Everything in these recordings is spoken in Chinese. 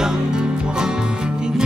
阳光的你。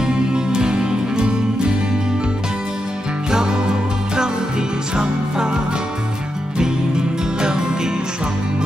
飘飘的长发，明亮的双眸，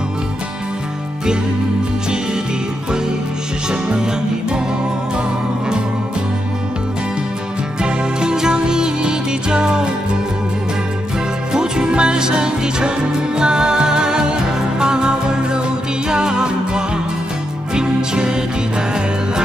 编织的会是什么样的梦？听见你的脚步，拂去满身的尘埃，把那温柔的阳光殷切地带来，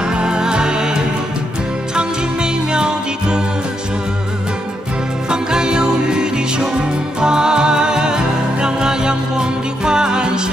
的欢笑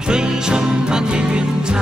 吹成满天云彩。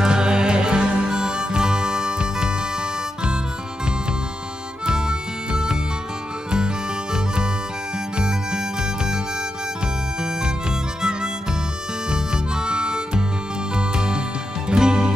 你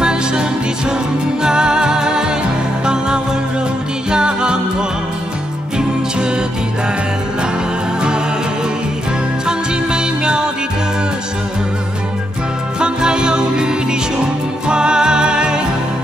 满身的尘埃，把那温柔的阳光殷切地带来，唱起美妙的歌声，放开忧郁的胸怀，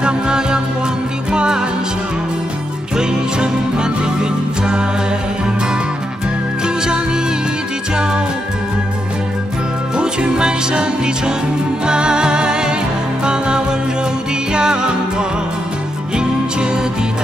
让那阳光的欢笑吹成满天云彩。停下你的脚步。拂去满身的尘埃，光殷切地带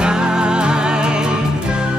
来。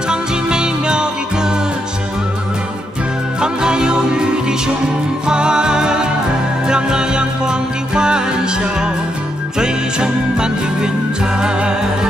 唱起美妙的歌声开忧郁的胸怀让那阳光的欢笑满天云彩。